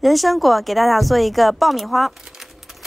人参果给大家做一个爆米花，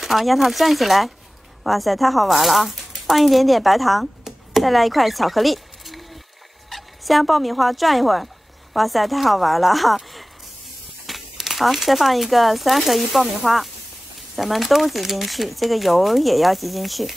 好，让它转起来。哇塞，太好玩了啊！放一点点白糖，再来一块巧克力，先让爆米花转一会儿。哇塞，太好玩了哈！好，再放一个三合一爆米花，咱们都挤进去，这个油也要挤进去，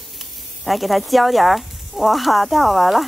来给它浇点儿。哇，太好玩了！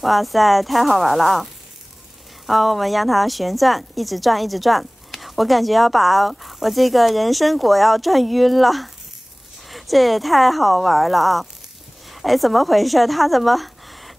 哇塞，太好玩了啊！好，我们让它旋转，一直转，一直转。我感觉要把我这个人参果要转晕了，这也太好玩了啊！哎，怎么回事？它怎么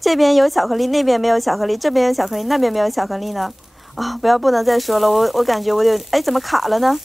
这边有巧克力，那边没有巧克力？这边有巧克力，那边没有巧克力呢？啊，不要，不能再说了。我我感觉我有，哎，怎么卡了呢？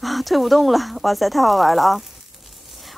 啊，推不动了。哇塞，太好玩了啊！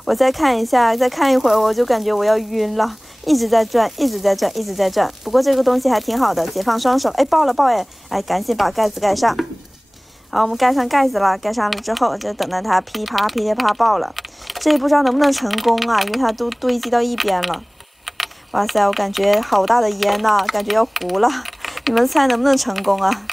我再看一下，再看一会儿，我就感觉我要晕了，一直在转，一直在转，一直在转。不过这个东西还挺好的，解放双手。哎，爆了爆哎！哎，赶紧把盖子盖上。好，我们盖上盖子了，盖上了之后就等待它噼啪噼里啪爆了。这也不知道能不能成功啊？因为它都堆积到一边了。哇塞，我感觉好大的烟呐，感觉要糊了。你们猜能不能成功啊？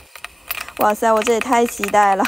哇塞，我这也太期待了。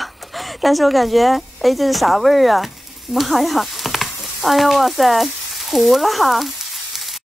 但是我感觉，哎，这是啥味儿啊？妈呀！哎呀，哇塞，糊了。